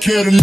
care to live.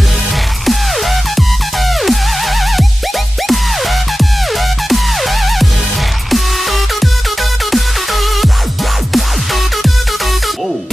Whoa.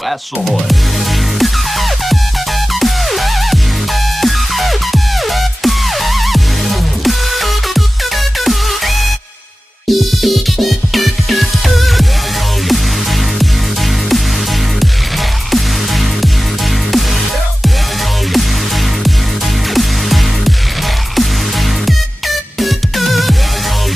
That's ahoy.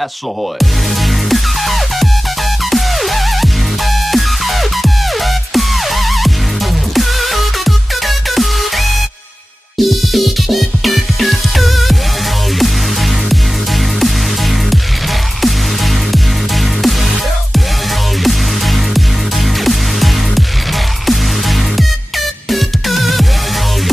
Asshole.